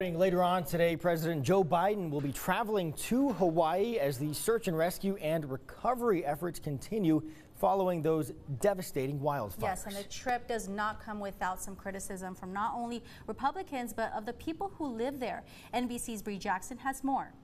Later on today, President Joe Biden will be traveling to Hawaii as the search and rescue and recovery efforts continue following those devastating wildfires. Yes, and the trip does not come without some criticism from not only Republicans, but of the people who live there. NBC's Brie Jackson has more.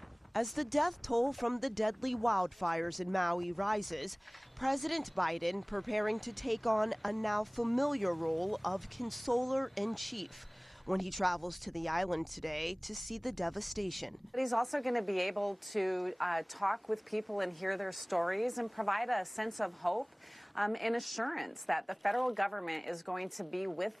As the death toll from the deadly wildfires in Maui rises, President Biden preparing to take on a now familiar role of consoler in chief when he travels to the island today to see the devastation. But He's also going to be able to uh, talk with people and hear their stories and provide a sense of hope um, and assurance that the federal government is going to be with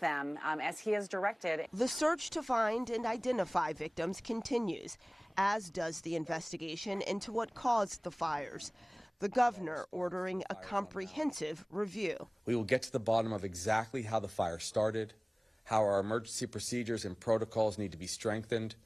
them um, as he has directed. The search to find and identify victims continues, as does the investigation into what caused the fires. The governor ordering a comprehensive review. We will get to the bottom of exactly how the fire started, how our emergency procedures and protocols need to be strengthened,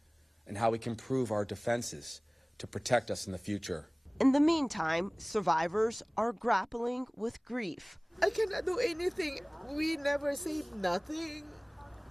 and how we can improve our defenses to protect us in the future. In the meantime, survivors are grappling with grief. I cannot do anything. We never say nothing.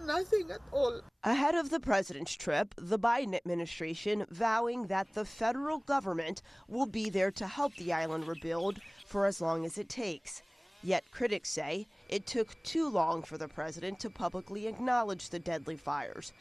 Nothing at all. Ahead of the president's trip, the Biden administration vowing that the federal government will be there to help the island rebuild for as long as it takes. Yet critics say it took too long for the president to publicly acknowledge the deadly fires.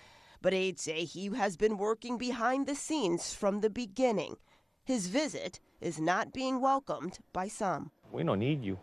But aides say he has been working behind the scenes from the beginning. His visit is not being welcomed by some. We don't need you.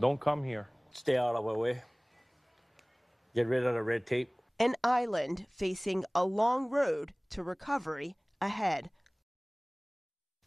Don't come here. Stay out of our way. Get rid of the red tape. An island facing a long road to recovery ahead.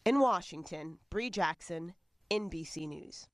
In Washington, Brie Jackson, NBC News.